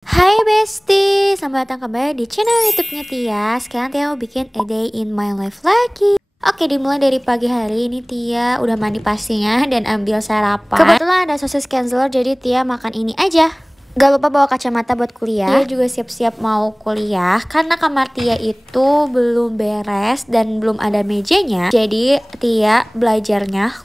Hai Besti, selamat datang kembali di channel YouTube-nya Tia. Sekarang Tia mau bikin a day in my life lagi. Oke, dimulai dari pagi hari ini Tia udah mandi pastinya dan ambil sarapan. Kebetulan ada sosis cancel jadi Tia makan ini aja. Gak lupa bawa kacamata buat kuliah. Tia juga siap-siap mau kuliah karena kamar Tia itu belum beres dan belum ada mejanya. Jadi Tia belajarnya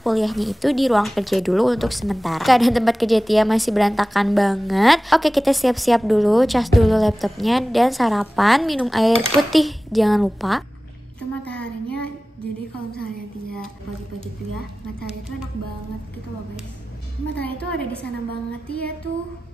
kuliahnya itu di ruang kerja dulu untuk sementara. Keadaan tempat kerja Tia masih berantakan banget. Oke kita siap-siap dulu, cas dulu laptopnya dan sarapan, minum air putih jangan lupa. Itu mataharinya jadi kalau misalnya Tia pagi-pagi tuh ya matahari itu enak banget gitu loh guys. Matahari itu ada di sana banget Tia tuh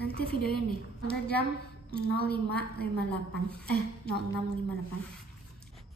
nanti videoin deh udah jam 05.58 eh 06.58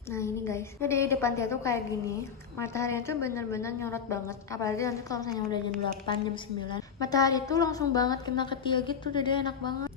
nah ini guys. Jadi depan dia tuh kayak gini. Matahari itu bener-bener nyorot banget. Apalagi nanti kalau misalnya udah jam 8 jam 9 matahari itu langsung banget kena ke Tia gitu. Jadi enak banget.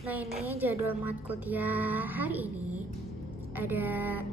Nah ini jadwal matkul Tia hari ini. Ada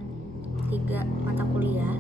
tiga mata kuliah.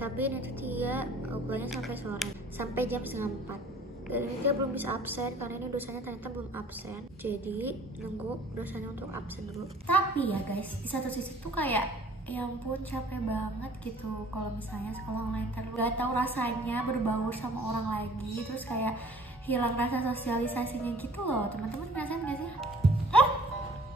Tapi nanti Tia kuliahnya sampai sore. Sampai jam setengah empat dan dia belum bisa absen karena ini dosanya ternyata belum absen. Jadi nunggu dosanya untuk absen dulu. Tapi ya guys di satu sisi tuh kayak ya ampun capek banget gitu. Kalau misalnya sekolah online terus gak tahu rasanya berbaur sama orang lagi terus kayak hilang rasa sosialisasinya gitu loh. Teman-teman ngerasain gak sih?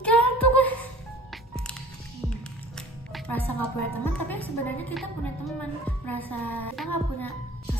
Jatuh guys. Hmm. merasa nggak punya teman tapi sebenarnya kita punya teman. Merasa kita nggak punya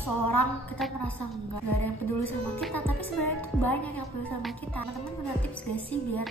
seseorang kita merasa nggak nggak ada yang peduli sama kita. Tapi sebenarnya tuh banyak yang peduli sama kita. Teman-teman punya tips gak sih biar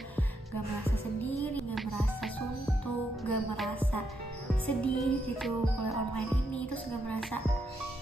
gak merasa sendiri gak merasa suntuk gak merasa sedih gitu kalau online ini? Terus gak merasa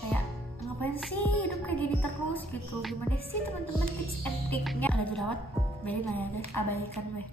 kayak ngapain sih hidup kayak gini terus? gitu. Gimana sih teman-teman tips and triknya? Ada jerawat? Biarin lah ya guys? Abaikan weh.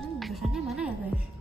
Hmm, dosanya mana ya guys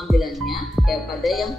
pengambilannya daripada yang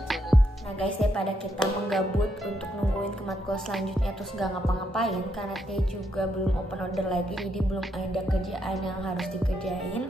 Nah guys, daripada kita menggabut untuk nungguin ke matkul selanjutnya terus gak ngapa-ngapain karena dia juga belum open order lagi jadi belum ada kerjaan yang harus dikerjain.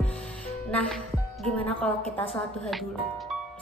Nah, gimana kalau kita sholat duha dulu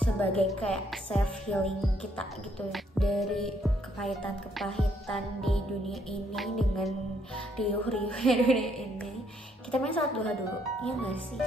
sebagai kayak self healing kita gitu ya dari kepahitan-kepahitan di dunia ini dengan riuh-riuh dunia ini kita main sholat duha dulu ya gak sih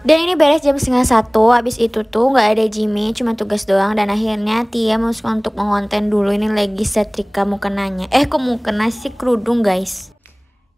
Dan ini beres jam setengah satu, habis itu tuh nggak ada Jimmy, cuma tugas doang. Dan akhirnya Tia memutuskan untuk mengonten dulu, ini lagi setrika mukenanya. Eh kok mukena sih kerudung guys.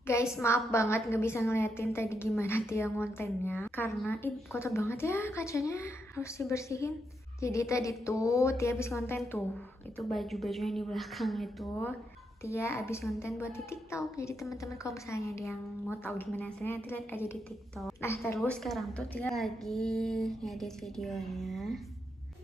Guys maaf banget nggak bisa ngeliatin tadi gimana Tia ngontennya. Karena ih kotor banget ya kacanya, harus dibersihin. Jadi tadi tuh Tia habis konten tuh, itu baju-bajunya di belakang itu. Tia abis konten buat di TikTok. Jadi teman-teman kalau misalnya ada yang mau tahu gimana hasilnya nanti lihat aja di TikTok. Nah terus sekarang tuh Tia lagi ngedit videonya.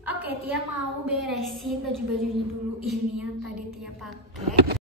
Oke Tia mau beresin baju-bajunya dulu ini yang tadi Tia pakai.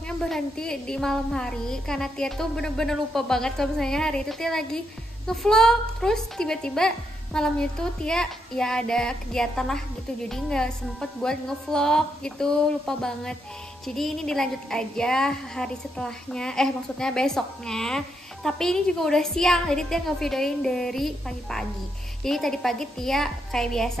Berhenti di malam hari karena Tia tuh bener-bener lupa banget kalau misalnya hari itu Tia lagi ngevlog. Terus tiba-tiba malamnya tuh Tia ya ada kegiatan lah gitu jadi nggak sempet buat ngevlog gitu lupa banget. Jadi ini dilanjut aja hari setelahnya eh maksudnya besoknya. Tapi ini juga udah siang jadi Tia ngevideoin dari pagi-pagi jadi tadi pagi Tia kayak biasa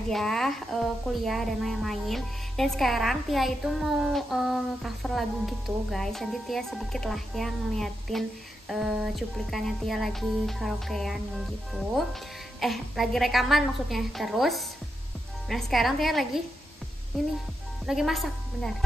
aja eh, kuliah dan lain-lain. Dan sekarang Tia itu mau eh, cover lagu gitu guys. Nanti Tia sedikit lah yang ngeliatin eh, cuplikannya Tia lagi karaokean gitu. Eh lagi rekaman maksudnya terus. Nah sekarang Tia lagi ini lagi masak benar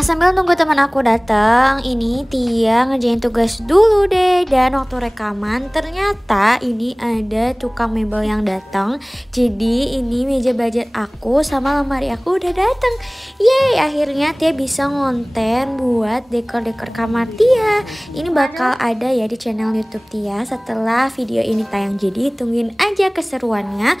Nah sambil nunggu teman aku datang, ini Tia ngerjain tugas dulu deh dan waktu rekaman ternyata ini ada tukang mebel yang datang. Jadi ini meja budget aku sama lemari aku udah datang. Yeay akhirnya Tia bisa ngonten buat dekor-dekor kamar Tia. Ini bakal ada ya di channel YouTube Tia setelah video ini tayang. Jadi tungguin aja keseruannya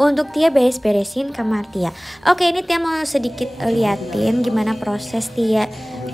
untuk Tia beres-beresin kamar Tia. Oke ini Tia mau sedikit liatin gimana proses Tia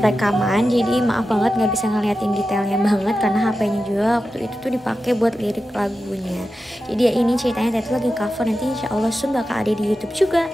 rekaman jadi maaf banget nggak bisa ngeliatin detailnya banget karena HP-nya juga waktu itu tuh dipakai buat lirik lagunya. Jadi ya ini ceritanya tadi lagi cover nanti insya Allah sun bakal ada di YouTube juga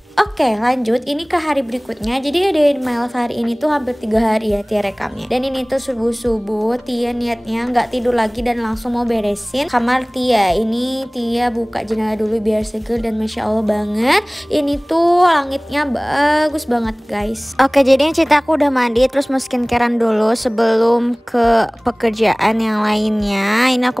Oke lanjut. Ini ke hari berikutnya. Jadi ada Miles hari ini tuh hampir tiga hari ya Tia rekamnya. Dan ini tuh subuh-subuh Tia niatnya nggak tidur lagi dan langsung mau beresin kamar Tia. Ini Tia buka jendela dulu biar seger dan Masya Allah banget. Ini tuh langitnya bagus banget guys. Oke jadi yang cerita aku udah mandi terus mau skincarean dulu sebelum ke pekerjaan yang lainnya. Ini aku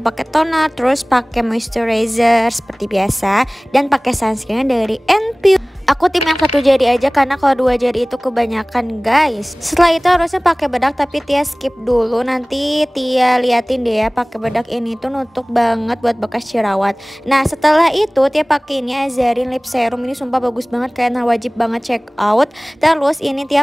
pakai toner terus pakai moisturizer seperti biasa Dan pakai sunscreen dari NPU Aku tim yang satu jari aja karena kalau dua jari itu kebanyakan guys. Setelah itu harusnya pakai bedak tapi Tia skip dulu. Nanti Tia liatin deh ya pakai bedak ini tuh nutup banget buat bekas jerawat. Nah setelah itu Tia pakai ini Azarin lip serum ini sumpah bagus banget kayaknya wajib banget check out. Terus ini Tia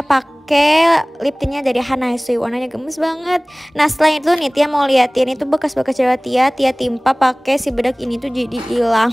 pakai lip tintnya dari Hanaisu warnanya gemes banget. Nah setelah itu nih Tia mau liatin itu bekas-bekas jerawat Tia Tia timpa pakai si bedak ini tuh jadi hilang.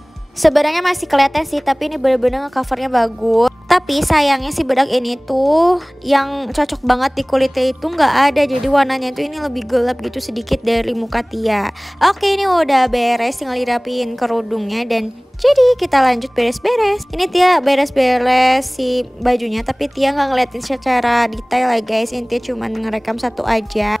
Sebenarnya masih kelihatan sih, tapi ini bener-bener covernya bagus. Tapi sayangnya si bedak ini tuh yang cocok banget di kulitnya itu nggak ada. Jadi warnanya tuh ini lebih gelap gitu sedikit dari muka Tia. Oke ini udah beres, tinggal dirapiin kerudungnya dan jadi kita lanjut beres-beres. Ini Tia beres-beres si bajunya tapi Tia nggak ngeliatin secara detail ya guys. Ini Tia cuma ngerekam satu aja.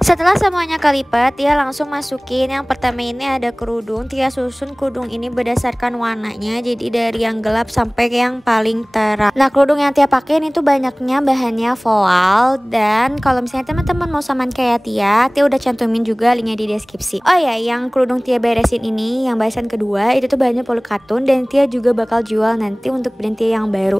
Setelah semuanya kelipat, Tia langsung masukin yang pertama ini ada kerudung. Tia susun kerudung ini berdasarkan warnanya. Jadi dari yang gelap sampai yang paling terang. Nah kerudung yang Tia pakai ini tuh banyaknya bahannya voal dan kalau misalnya teman-teman mau saman kayak Tia, Tia udah cantumin juga linknya di deskripsi. Oh ya, yang kerudung Tia beresin ini yang bahasan kedua itu tuh bahannya polikatun dan Tia juga bakal jual nanti untuk brand Tia yang baru.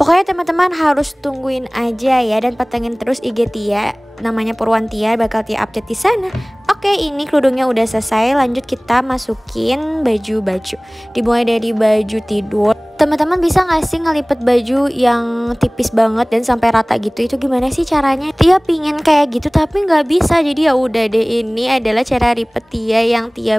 Pokoknya teman-teman harus tungguin aja ya dan patengin terus IG Tia namanya Purwan Tia bakal Tia update di sana. Oke, ini kerudungnya udah selesai. Lanjut kita masukin baju-baju. Dimulai dari baju tidur teman-teman bisa nggak sih ngelipet baju yang tipis banget dan sampai rata gitu? Itu gimana sih caranya? Tia pingin kayak gitu tapi nggak bisa. Jadi ya udah deh ini adalah cara lipet Tia yang Tia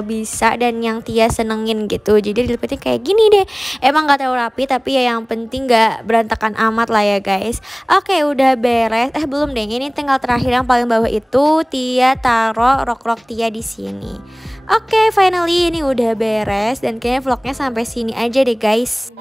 bisa dan yang Tia senengin gitu. Jadi dilipetnya kayak gini deh. Emang nggak terlalu rapi tapi ya yang penting nggak berantakan amat lah ya guys. Oke udah beres. Eh belum deh. Ini tinggal terakhir yang paling bawah itu. Tia taruh rok-rok Tia di sini. Oke, finally ini udah beres dan kayaknya vlognya sampai sini aja deh guys.